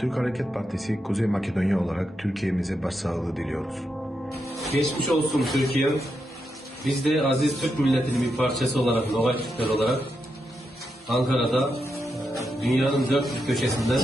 Türk Hareket Partisi Kuzey Makedonya olarak Türkiye'mize başsağlığı diliyoruz. Geçmiş olsun Türkiye. Biz de aziz Türk milletinin bir parçası olarak, Novak Türkler olarak Ankara'da e, dünyanın dört bir köşesinden,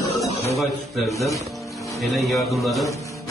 Novak Türklerinden gelen yardımları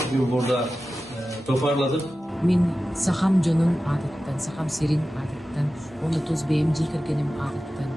bugün burada e, toparladık. Min saham canın adetten, saham serin adetten, onu tuz BMC kırgenim adetten,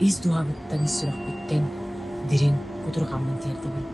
iz dua bitten, sürah bitten, derin кутургамын тердибин.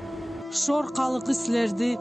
Шор қалықы сілерді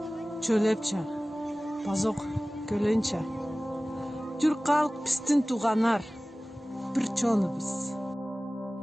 чөлепча, базоқ көлөнча. Түрк халық пістін туғанар, бір чоныбыз.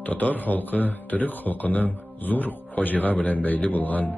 Татар халкы төрек халкының зур фаҗига белән бәйле булган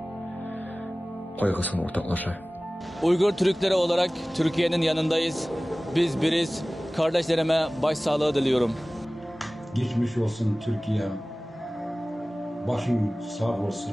кайгысын уртаклаша. Uygur Türkleri olarak Türkiye'nin yanındayız. Biz biriz. Kardeşlerime başsağlığı diliyorum. Geçmiş olsun Türkiye. Başın sağ olsun.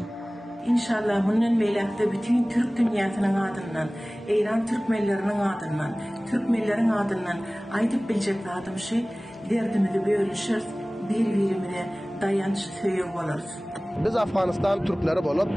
İnşallah bunun beylekte bütün Türk dünyasının adından, İran Türkmenlerinin adından, Türkmenlerin adından aytıp bilecek adım şey, derdimizi bölüşür, bir-birimize dayanç söyüp oluruz. Biz Afganistan Türkleri bolup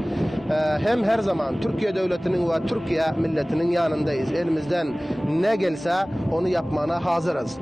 e, hem her zaman Türkiye devletinin ve Türkiye milletinin yanındayız. Elimizden ne gelse onu yapmana hazırız.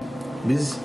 Biz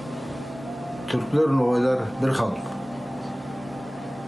Türkler, Noğaylar bir halk.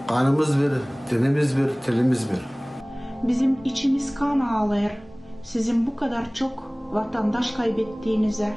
Kanımız bir, dinimiz bir, tilimiz bir. Bizim içimiz kan ağlar. Sizin bu kadar çok vatandaş kaybettiğinize.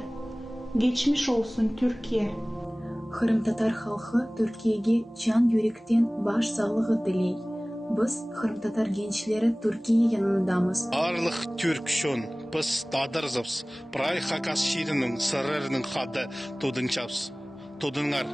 Geçmiş olsun Türkiye. Қырым татар халқы Түркияге жан жүректен баш саулығы тілей. Біз Қырым татар gençleri Türkiye yanındamız. Барлық түрк үшін біз дадырзыбыз. Брай хакас ширінің сырырының хады тудынчабыз. Тудыңар.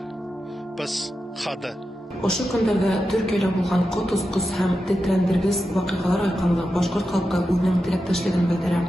Біз хады. Ошо көндөргө Түркиядә болган котузкыз һәм тетрәндергес вакыйгалар айканлы башкорт халкы үзенең теләктәшлеген белдерә.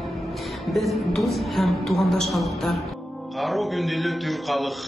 Без дус һәм тугандаш халыктар. Кару гүндәле төр халык.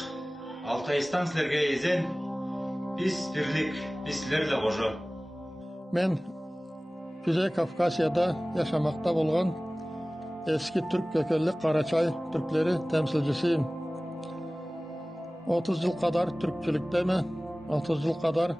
Алтайстан сезләргә изен. Без бирлек, безләр дә гожо. Мен Күзәй Кавказияда яшамакта булган eski Türk kökenli Karaçay Türkleri temsilcisiyim. 30 yıl kadar Türkçülükteyim. 30 жыл қадар,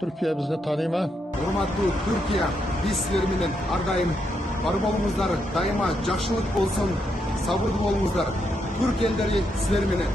Türkiye ма құрметті түркия Türkiye, біз sizlermenin ардайым. Бар болыңыздар, дайыма жақшылық болсын, сабырлы болыңыздар. Түрк елдері сіздер менен.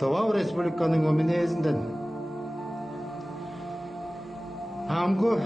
Товау республиканың оминезінден. Амғы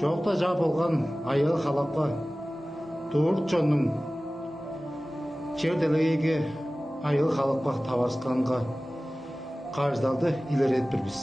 жоқта жап болған айыл қалапқа Түрк жонның черделігеге айыл қалапқа тавасқанға qarzdaldi ilgari ettirmiz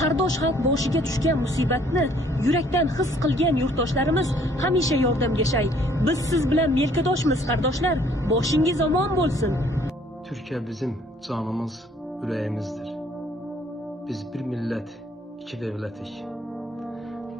qardosh xalq boshiga tushgan musibatni yurakdan his qilgan yurtdoshlarimiz hamisha yordamgashay biz siz bilan melkadoshmiz qardoshlar. Boshingiz omon bo'lsin. Turkiya bizim canımız ürəyimizdir biz bir millət iki devletik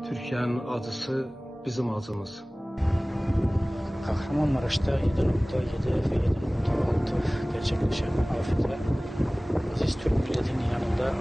Türkiye'nin acısı bizim acımız. Kahramanmaraş'ta 7.7 ve 7.6 gerçekleşen afetler.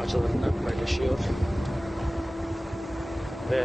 Acılarını paylaşıyor ve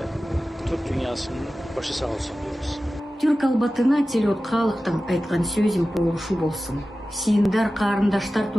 Türk dünyasının başı sağ olsun diyoruz. Түрк албатына телет халықтың айтқан сөзім қуғышу болсын. Сиындар қарындаштар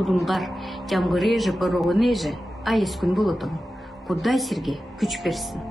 айыз күн болытын. Құдай сірге күч берсін.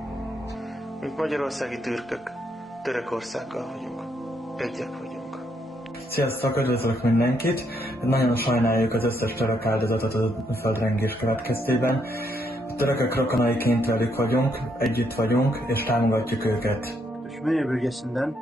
Magyarországi türkök, török országgal vagyunk. Egyek vagyunk. Sziasztok, üdvözlök mindenkit! Nagyon sajnáljuk az összes török áldozatot a földrengés következtében. A törökök rokonaiként velük vagyunk, együtt vagyunk és támogatjuk őket. Düşmeniye bölgesinden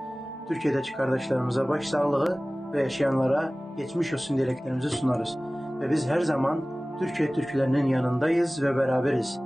Türkiye'deki kardeşlerimize başsağlığı ve yaşayanlara geçmiş olsun dileklerimizi sunarız. Ve biz her zaman Türkiye Türklerinin yanındayız ve beraberiz.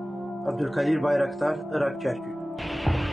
Abdülkadir Bayraktar, Irak Kerkük.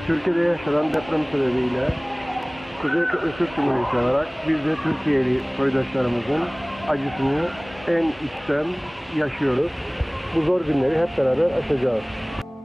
Türkiye'de yaşanan deprem sebebiyle Kuzey Kıbrıs Türk Cumhuriyeti olarak biz de Türkiye'li soydaşlarımızın acısını en içten yaşıyoruz. Bu zor günleri hep beraber aşacağız.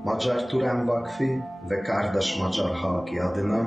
Macar Turan Vakfi ve Kardeş Macar Halkı adına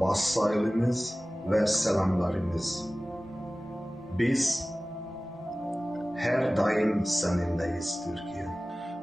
başsağlığımız ve selamlarımız. Biz her daim seninleyiz Türkiye.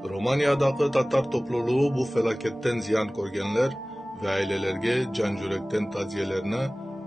Romanya'daki Tatar topluluğu bu felaketten ziyan görgenler ve ailelerge can yürekten taziyelerini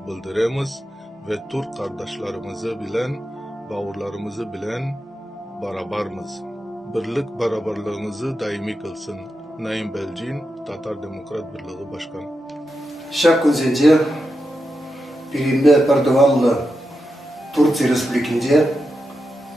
bildiremiz ve Türk kardeşlerimizi bilen, bağırlarımızı bilen barabarmız. Birlik barabarlığımızı daimi kılsın. Naim Belcin, Tatar Demokrat Birliği Başkanı. Şak özece Перемbe Erdoğan'la Turkiya Respublikinde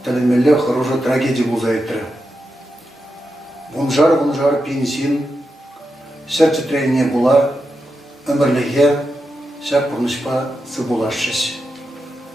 тәлімелі хороша трагедия болзайты. Бұнжар бұнжар пенсин, шәрчі трәйіне була, өмірліге шәк бұрнышпа сы болашшыш.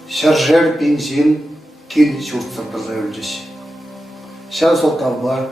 Шәржәр пенсин кел шуртсырдырза өлжіш. Шәр сол тавба,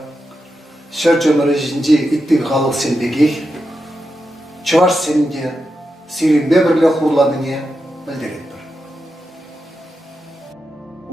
шәр жөмірі жінде иттік ғалық сенбеге, чываш сенде сиренбе бірлі хурладыңе білдірет бір.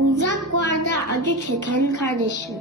Uzaklarda acı çeken kardeşim,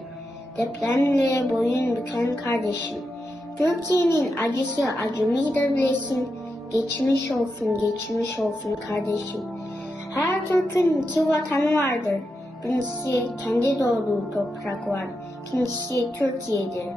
depremle boyun büken kardeşim. Türkiye'nin acısı acımıdır bilesin, geçmiş olsun, geçmiş olsun kardeşim. Her Türk'ün iki vatanı vardır. Birincisi kendi doğduğu toprak var, ikincisi Türkiye'dir.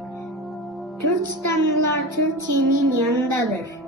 Türkistanlılar Türkiye'nin yanındadır.